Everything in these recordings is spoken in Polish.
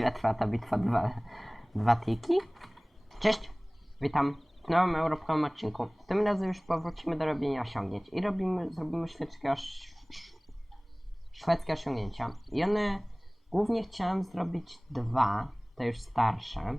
ile trwa ta bitwa? Dwa, dwa tiki? Cześć! Witam w nowym europejskim odcinku. Tym razem już powrócimy do robienia osiągnięć i robimy, zrobimy szwedzkie, szwedzkie osiągnięcia. I one głównie chciałem zrobić dwa, te już starsze.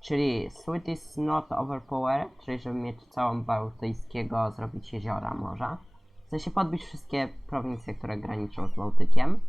Czyli Sweet is not overpowered, czyli żeby mieć całą Bałtyckiego, zrobić jeziora morza. W sensie podbić wszystkie prowincje, które graniczą z Bałtykiem.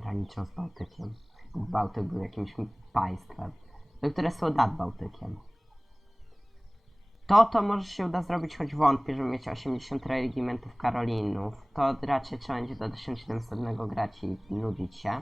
Graniczą z Bałtykiem. Bałtyk był jakimś państwem. No, które są nad Bałtykiem. To to może się uda zrobić, choć wątpię, żeby mieć 80 regimentów Karolinów. To raczej trzeba będzie do 1700 grać i nudzić się.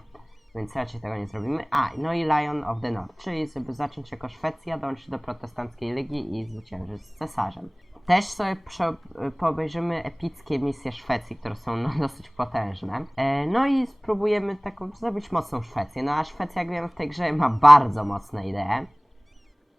Więc raczej tego nie zrobimy. A, no i Lion of the North, czyli żeby zacząć jako Szwecja, dołączyć do protestanckiej ligi i zwyciężyć z cesarzem. Też sobie prze, poobejrzymy epickie misje Szwecji, które są no, dosyć potężne. E, no i spróbujemy taką zrobić mocną Szwecję. No a Szwecja, jak wiemy, w tej grze ma bardzo mocne idee.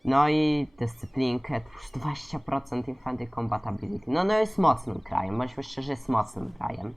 No i dyscyplinkę, już 20% Infantry Compatibility. No, no jest mocnym krajem, bądźmy szczerzy, jest mocnym krajem.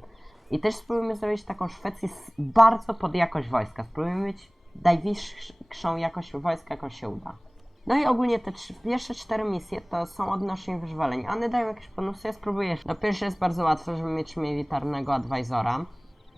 I też spróbujemy zrobić taką Szwecję z bardzo pod jakość wojska. Spróbujemy mieć najwyższą jakość wojska, jaką się uda. No i ogólnie te trzy, pierwsze cztery misje to są odnośnie wyżwaleń. One dają jakieś bonusy, ja spróbuję. No pierwsze jest bardzo łatwe, żeby mieć militarnego advisora.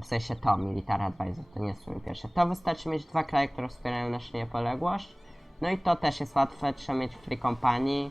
W sensie to, military advisor, to nie jest w pierwsze. To wystarczy mieć dwa kraje, które wspierają naszą niepodległość. No i to też jest łatwe, trzeba mieć Free Company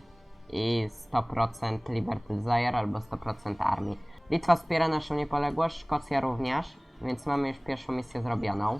i 100% Liberty Desire albo 100% armii. Litwa wspiera naszą niepodległość, Szkocja również, więc mamy już pierwszą misję zrobioną.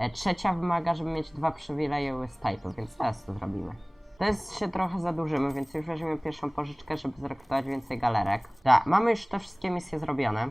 E, trzecia wymaga, żeby mieć dwa przywileje state'u, więc teraz to zrobimy. Teraz się trochę zadłużymy, więc już weźmiemy pierwszą pożyczkę, żeby zrekrutować więcej galerek. Tak, mamy już te wszystkie misje zrobione.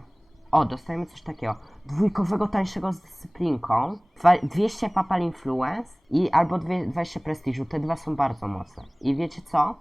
O, dostajemy coś takiego. Dwójkowego tańszego z dyscyplinką. Dwa- 200 papal influence i albo dwie- 20 prestiżu. Te dwa są bardzo mocne. I wiecie co?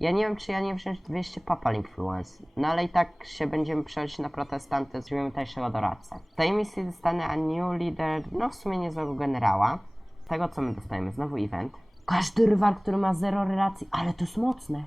Ja nie wiem, czy ja nie wziąć 200 papal influence. No ale i tak się będziemy przechodzić na protestanty, zrobimy tańszego doradcę. W tej misji dostanę a new leader, no w sumie niezłego generała. Z tego co my dostajemy, znowu event. Każdy rywal, który ma zero relacji, ale to jest mocne.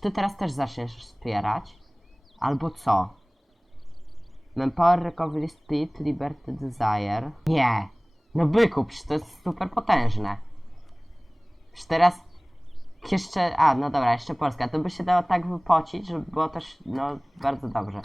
Ty teraz też zaczniesz wspierać. Albo co? Manpower Recovery Speed, Liberty Desire. Nie! No byku, przecież to jest super potężne. Przecież teraz jeszcze, a no dobra, jeszcze Polska. To by się dało tak wypocić, żeby było też, no bardzo dobrze.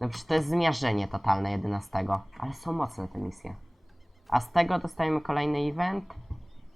No przecież to jest zmiażdżenie totalne 11. Ale są mocne te misje. A z tego dostajemy kolejny event.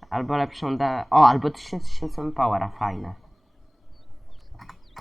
Albo lepszą da... O, albo 1000 tysięcy powera, fajne.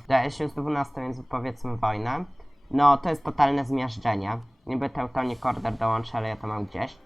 Daje się z 12, więc powiedzmy wojnę. No, to jest totalne zmiażdżenie. Niby Teutonic Order dołączy, ale ja to mam gdzieś.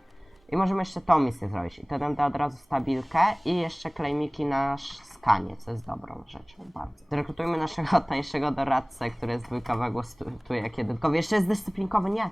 I możemy jeszcze tą misję zrobić. I to nam da od razu stabilkę i jeszcze klejmiki na skanie, co jest dobrą rzeczą bardzo. Zrekrutujmy naszego tańszego doradcę, który jest dwójkowego stu- tu jak jedynkowy. Jeszcze jest dyscyplinkowy, nie!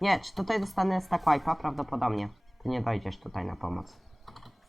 Nie, czy tutaj dostanę stack wipe'a? Prawdopodobnie. Ty nie dojdziesz tutaj na pomoc.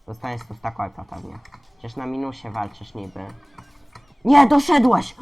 Dostaniesz tu stack wipe'a pewnie. Przecież na minusie walczysz niby. Nie, doszedłeś!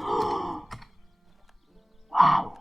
Wow!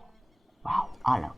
Wow, ale.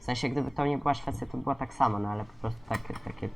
W sensie, gdyby to nie była Szwecja, to było tak samo, no ale po prostu takie, takie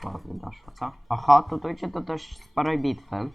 słowny doszło, co? Oho, tu dojdzie do dość sporej bitwy.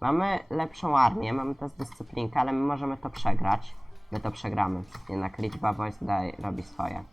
Mamy lepszą armię, mamy też dyscyplinkę, ale my możemy to przegrać. My to przegramy. Jednak liczba wojsk robi swoje.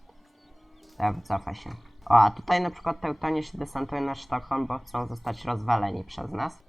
Ja wycofaj się. O, a tutaj na przykład Teutonie się desantuje na Sztokholm, bo chcą zostać rozwaleni przez nas.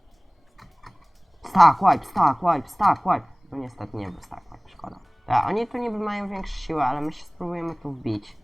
Stack wipe, stack wipe, stack wipe. No niestety nie był stack wipe, szkoda. Tak, oni tu niby mają większe siły, ale my się spróbujemy tu wbić.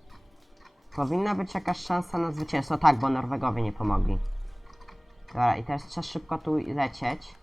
Powinna być jakaś szansa na zwycięstwo. Tak, bo Norwegowie nie pomogli. Dobra, i teraz trzeba szybko tu lecieć.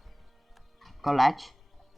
Szybko leć.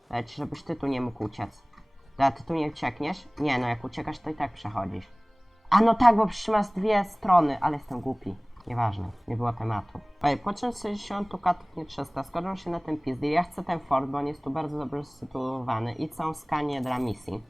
Leć, żebyś ty tu nie mógł uciec. Dobra, ty tu nie uciekniesz? Nie, no jak uciekasz, to i tak przechodzisz. A no tak, bo przecież masz dwie strony, ale jestem głupi. Nieważne, nie było tematu. Ej, po czym 60 dukatów nie 300, skończą się na tym pizdy. Ja chcę ten fort, bo on jest tu bardzo dobrze sytuowany i całą skanię dla misji.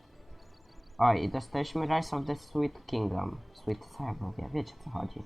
Oj, dostaliśmy Rise of the Sweet Kingdom. Sweet, co ja mówię? Wiecie co chodzi.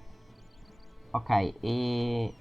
Okej, i...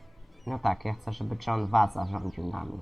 No tak, ja chcę, żeby John Waza rządził nami.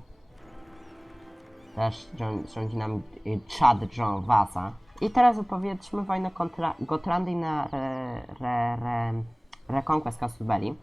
Też John, rządzi nami y, Chad John Waza. I teraz opowiedzmy wojnę kontra Gotlandy na re, re, re, Reconquest Castle Belli.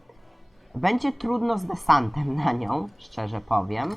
Będzie trudno z desantem na nią, szczerze powiem.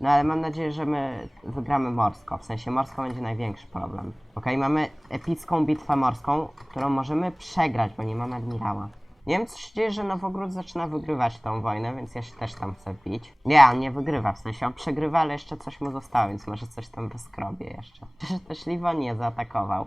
No ale mam nadzieję, że my wygramy morsko. W sensie morsko będzie największy problem. Okej, mamy epicką bitwę morską, którą możemy przegrać, bo nie mamy admirała. Nie wiem, co się dzieje, że Nowogród zaczyna wygrywać tą wojnę, więc ja się też tam chcę wbić. Nie, on nie wygrywa, w sensie on przegrywa, ale jeszcze coś mu zostało, więc może coś tam rozkrobie jeszcze. Przecież też Liwon nie zaatakował.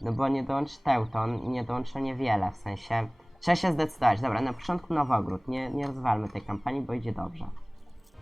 No bo nie dołączy Teuton i nie dołączy niewiele, w sensie... Trzeba się zdecydować. Dobra, na początku Nowogród. Nie, nie rozwalmy tej kampanii, bo idzie dobrze.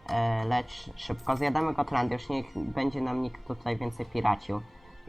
E, lecz szybko. Zjadamy Gotlandię, już niech będzie nam nikt tutaj więcej piracił.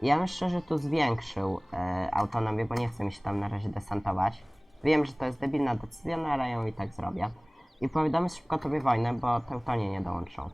Ja bym szczerze tu zwiększył e, autonomię, bo nie chcę mi się tam na razie desantować. Wiem, że to jest debilna decyzja, no ale ją i tak zrobię. I powiadamy szybko tobie wojnę, bo Teutonie nie dołączą.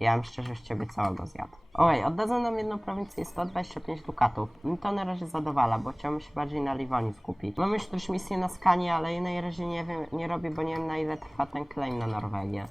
Ja bym szczerze z ciebie całego zjadł. Oj, oddadzą nam jedną prowincję 125 dukatów. Mi to na razie zadowala, bo chciałbym się bardziej na Liwonii skupić. Mam już też misję na Skanie, ale jej na razie nie wiem, nie robię, bo nie wiem na ile trwa ten claim na Norwegię.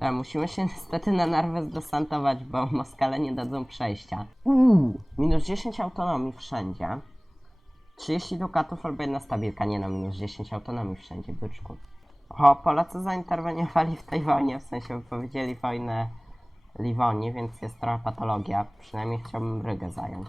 A, musimy się niestety na Narwę zdesantować, bo Moskale nie dadzą przejścia. Uuu, minus 10 autonomii wszędzie. 30 dukatów albo jedna stabilka, nie no, minus 10 autonomii wszędzie, byczku. O, Polacy zainterweniowali w tej wojnie, w sensie wypowiedzieli wojnę Liwonii, więc jest trochę patologia. Przynajmniej chciałbym Rygę zająć.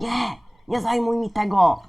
Nie! Nie zajmuj mi tego!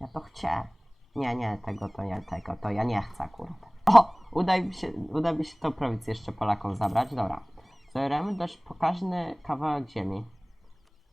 Ja to chcę. Nie, nie, tego to ja, tego to ja nie chcę akurat. O! Uda mi się, uda mi się tą prowincję jeszcze Polakom zabrać. Dobra. Zajremy dość pokaźny kawałek ziemi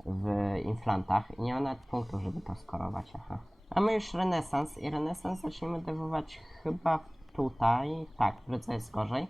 w inflantach i nie ma nawet punktów, żeby to skorować. Aha. Mamy już renesans i renesans zaczniemy dewować chyba tutaj. Tak, w jest gorzej.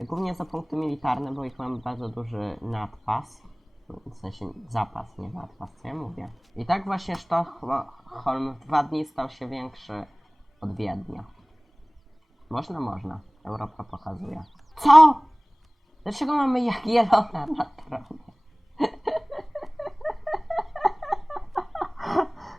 Głównie za punkty militarne, bo ich mamy bardzo duży nadpas. W sensie zapas, nie nadpas, co ja mówię. I tak właśnie Sztokholm w dwa dni stał się większy od Wiednia. Można, można. Europa pokazuje. Co? Dlaczego mamy Jagiellona na tronie?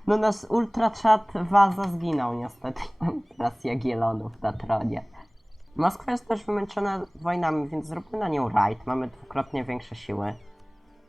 No nasz ultrachat Waza zginął niestety. Mam teraz Jagiellonów na tronie. Moskwa jest też wymęczona wojnami, więc zróbmy na nią raid. Mamy dwukrotnie większe siły.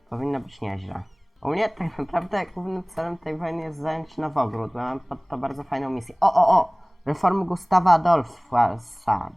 Powinno być nieźle. U mnie tak naprawdę głównym celem tej wojny jest zająć Nowogród, bo mam pod to bardzo fajną misję. O, o, o! Reformy Gustawa Adolfa.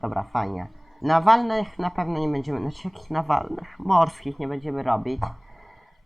Dobra, fajnie. Nawalnych na pewno nie będziemy, znaczy jakich nawalnych? Morskich nie będziemy robić.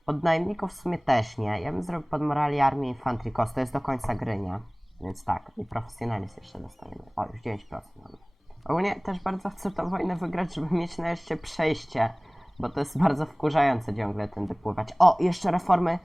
Od najemników w sumie też nie. Ja bym zrobił pod morali armię Infantry Cost. To jest do końca gry, nie? Więc tak. I profesjonalizm jeszcze dostaniemy. O, już 9% mamy. Ogólnie też bardzo chcę tę wojnę wygrać, żeby mieć nareszcie przejście. Bo to jest bardzo wkurzające ciągle tędy pływać. O, jeszcze reformy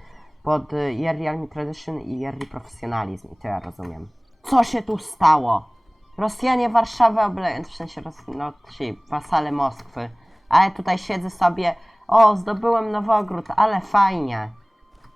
pod y, Yearly Army Tradition i Yearly Professionalizm. I to ja rozumiem. Co się tu stało? Rosjanie Warszawę obleją, w sensie Ros no ci wasale Moskwy. A ja tutaj siedzę sobie, o zdobyłem Nowogród, ale fajnie.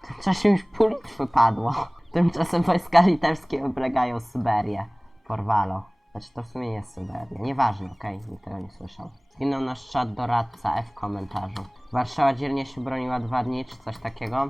Tymczasem już pół Litwy padło. Tymczasem wojska litewskie oblegają Syberię. Porwalo. Znaczy to w sumie jest Syberia. Nieważne, okej, nikt tego nie słyszał. Zginął nasz czat doradca F w komentarzu. Warszawa dzielnie się broniła dwa dni, czy coś takiego.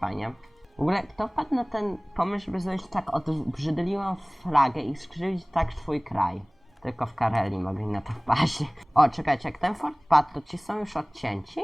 Fajnie. W ogóle, kto wpadł na ten pomysł, żeby zrobić tak odbrzydliwą flagę i skrzywić tak swój kraj? Tylko w Karelii mogli na to wpaść. O, czekajcie, jak ten fort padł, to ci są już odcięci?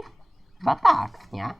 Chyba tak, nie?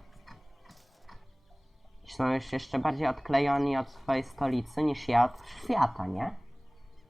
Ci są już jeszcze bardziej odklejoni od swojej stolicy niż ja od świata, nie?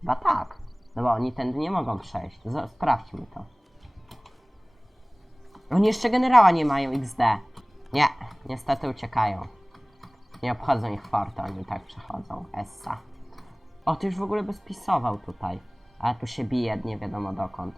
Chyba tak. No bo oni tędy nie mogą przejść. Z sprawdźmy to. Oni jeszcze generała nie mają XD. Nie, niestety uciekają. Nie obchodzą ich forty, oni tak przechodzą. Essa. O, ty już w ogóle bezpisował tutaj. Ale tu się bije, nie wiadomo dokąd.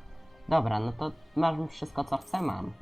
Dobra, no to masz wszystko co chcę, mam.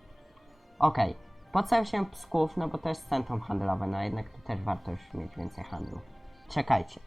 Okej. Po co ja wziąłem Psków? No bo to jest centrum handlowe, no jednak tu też warto już mieć więcej handlu. Czekajcie.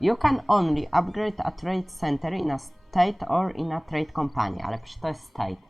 You can only upgrade a trade center in a state or in a trade company, ale przecież to jest state.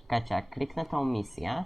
Czekajcie, jak kliknę tą misję,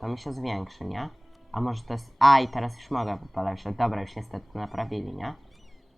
to mi się zwiększy, nie? A może to jest... A, i teraz już mogę polepszyć. Dobra, już niestety to naprawili, nie?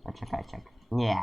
No czekajcie. Nie.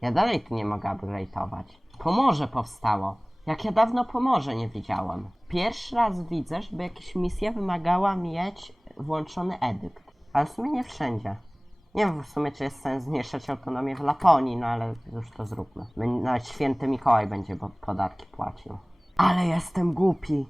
Ja dalej tu nie mogę upgrade'ować. Pomorze powstało. Jak ja dawno Pomorze nie widziałem. Pierwszy raz widzę, żeby jakaś misja wymagała mieć włączony edykt. Ale w sumie nie wszędzie. Nie wiem w sumie, czy jest sens zmniejszać autonomię w Laponii, no ale już to zróbmy. My- Nawet święty Mikołaj będzie bo podatki płacił. Ale jestem głupi.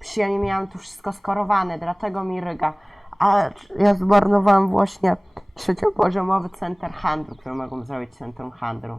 Przecież ja nie miałem tu wszystko skorowane, dlatego mi ryga. Ale ja zmarnowałem właśnie trzeciopoziomowy center handlu, który mogą zrobić centrum handlu.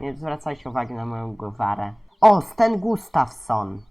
Nie zwracajcie uwagi na moją gwarę. O, Sten Gustafsson.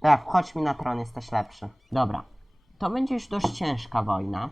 Tak, wchodź mi na tron, jesteś lepszy. Dobra. To będzie już dość ciężka wojna.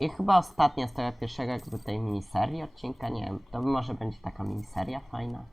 I chyba ostatnia z tego pierwszego jakby tej miniserii odcinka, nie wiem, to może będzie taka miniseria fajna.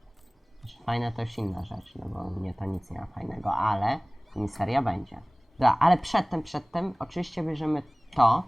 Znaczy, Fajna to już inna rzecz, no bo mnie to nic nie ma fajnego, ale miniseria będzie. Dobra, ale przedtem, przedtem oczywiście bierzemy to.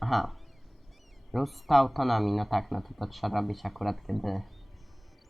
Aha. Plus to autonomii, no tak, no to to trzeba robić akurat kiedy...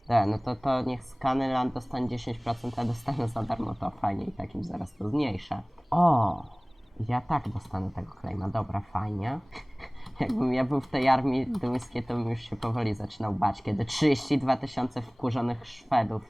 Tak, no to, to niech Scaneland dostanie 10%, a dostanę za darmo to fajnie i takim zaraz to zmniejszę. O! Ja tak dostanę tego claima, dobra, fajnie. Jakbym ja był w tej armii duńskiej, to bym już się powoli zaczynał bać, kiedy 32 tysiące wkurzonych Szwedów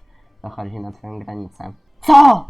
dochodzi na twoją granicę. Co?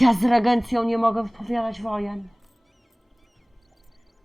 Ja z regencją nie mogę wypowiadać wojen.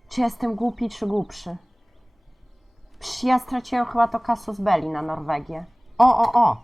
Czy jestem głupi, czy głupszy? Psz, ja straciłem chyba to Casus Belli na Norwegię. O, o, o!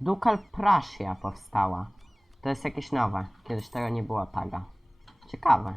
Dukal Prussia powstała. To jest jakieś nowe. Kiedyś tego nie było taga. Ciekawe.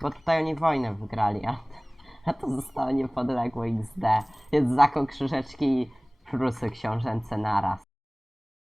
Bo tutaj oni wojnę wygrali, a, a to zostało niepodległe XD. Jest zakon krzyżeczki i Prusy książęce naraz.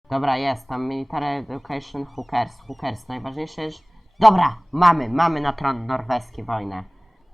Dobra, jest, tam Military Education Hookers, Hookers, najważniejsze jest... Dobra, mamy, mamy na tron norweski wojnę.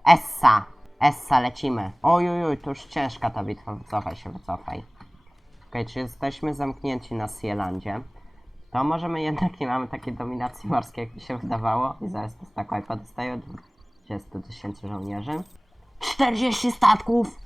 Essa, Essa, lecimy. Oj, oj, oj, to już ciężka ta bitwa, wycofaj się, wycofaj. Okej, czy jesteśmy zamknięci na Sielandzie? To możemy jednak nie mamy takiej dominacji morskiej, jak mi się wydawało. I zaraz to tak wipe dostaje od 20 tysięcy żołnierzy. 40 statków!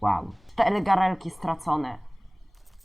Wow. 4 garelki stracone.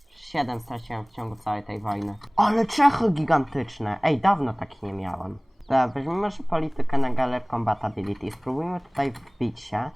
7 straciłem w ciągu całej tej wojny. Ale Czechy gigantyczne! Ej, dawno takich nie miałem. Dobra, weźmiemy może politykę na Galer Combatability. Spróbujmy tutaj wbić się.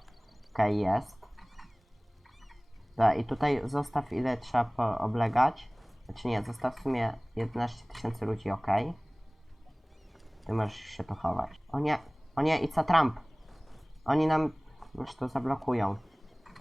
Okej, jest. Dobra, i tutaj zostaw ile trzeba pooblegać. Znaczy nie, zostaw w sumie 11 tysięcy ludzi, ok. Ty możesz się tu chować. O nie, o nie, i co Trump? Oni nam już to zablokują.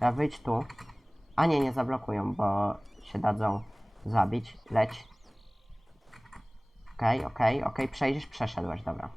Ja wyjdź tu. A nie, nie zablokują, bo się dadzą zabić. Leć. Okej, okej, okej, przejdziesz, przeszedłeś, dobra.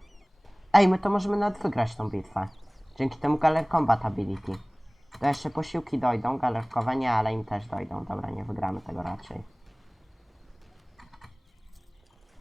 Ej, my to możemy nawet wygrać tą bitwę. Dzięki temu Galer Combat Ability. To jeszcze posiłki dojdą, galerkowe nie, ale im też dojdą. Dobra, nie wygramy tego raczej.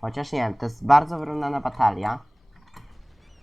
Chociaż nie wiem, to jest bardzo wyrównana batalia.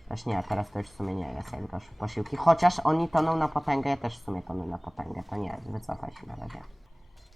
Też nie, teraz to już w sumie nie jest, jak doszły posiłki. Chociaż oni toną na potęgę, ja też w sumie tonę na potęgę. To nie, wycofaj się na razie.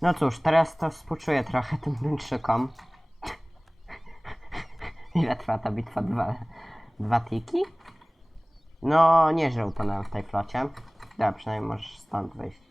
No cóż, teraz to współczuję trochę tym Duńczykom. Ile trwa ta bitwa? Dwa, dwa tiki? No, nie, że utonąłem w tej flocie. Dobra, przynajmniej możesz stąd wyjść.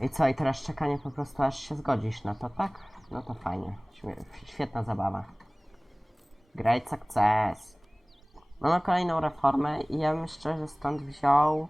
I co, i teraz czekanie po prostu aż się zgodzisz na to, tak? No to fajnie. Świetna zabawa. Great success. Mamy kolejną reformę i ja bym szczerze stąd wziął...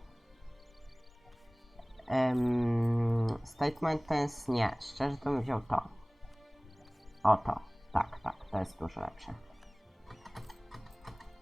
Um, statement tense nie. Szczerze to bym wziął to. O to. Tak, tak. To jest dużo lepsze.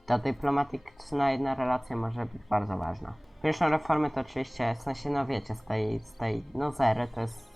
Ta dyplomatyczna jedna relacja może być bardzo ważna. Pierwszą reformę to oczywiście, w sensie, no wiecie, z tej, z tej, no zery to jest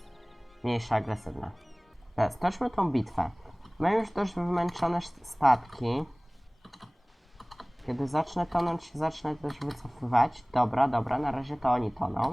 mniejsza agresywna. Teraz, stoczmy tą bitwę. Mam już dość wymęczone statki. Kiedy zacznę tonąć, zacznę też wycofywać. Dobra, dobra, na razie to oni toną.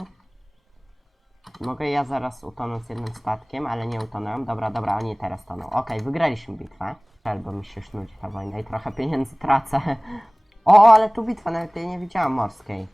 Mogę ja zaraz utonąć z jednym statkiem, ale nie utonąłem. Dobra, dobra, oni teraz toną. Okej, wygraliśmy bitwę. Albo mi się już nudzi ta wojna i trochę pieniędzy tracę. O, ale tu bitwa, nawet jej nie widziałam morskiej.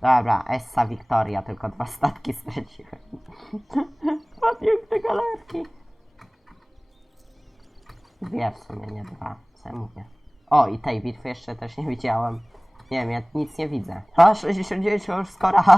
Dobra, Essa Victoria, tylko dwa statki straciłem. Dwa piękne galerki. Dwie w sumie, nie dwa. Co ja mówię? O, i tej bitwy jeszcze też nie widziałem. Nie wiem, ja nic nie widzę. A, 69 to już skoro.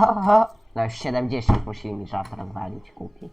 No już 70 musieli mi żart rozwalić, kupi.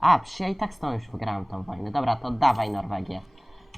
A, przecież ja i tak z tą już wygrałem tą wojnę. Dobra, to dawaj Norwegię.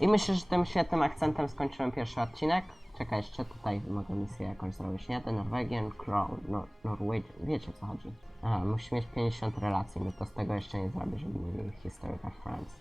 I myślę, że tym świetnym akcentem skończyłem pierwszy odcinek. Czekaj, jeszcze tutaj mogę misję jakąś zrobić, nie? The Norwegian Crown, no, Norwegian, wiecie o co chodzi. Aha, mieć 50 relacji, no to z tego jeszcze nie zrobię, żeby mieli Historical Friends.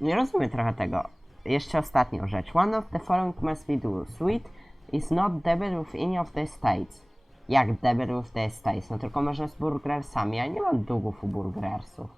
Nie rozumiem trochę tego. Jeszcze ostatnią rzecz. One of the following must be due. Sweet is not debt with any of the states. Jak debt with the states? No tylko można z burgersami. Ja nie mam długów u burgersów.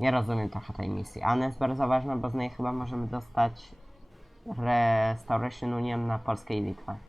Nie rozumiem trochę tej misji. A ona jest bardzo ważna, bo z niej chyba możemy dostać Restoration Union na Polskę i Litwę.